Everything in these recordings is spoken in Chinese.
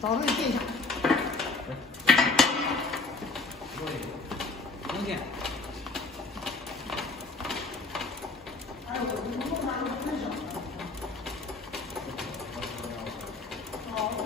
早上，你垫一下。冬天。哎，我都不太。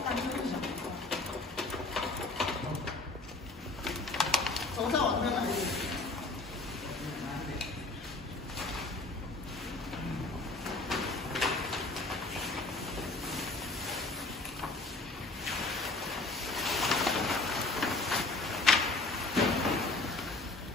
感觉。再往这边来一点。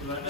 我们，这，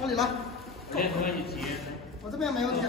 到你了。我这边没问题。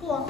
够啊。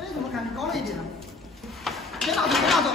哎，怎么感觉高了一点？别拿走，别拿走。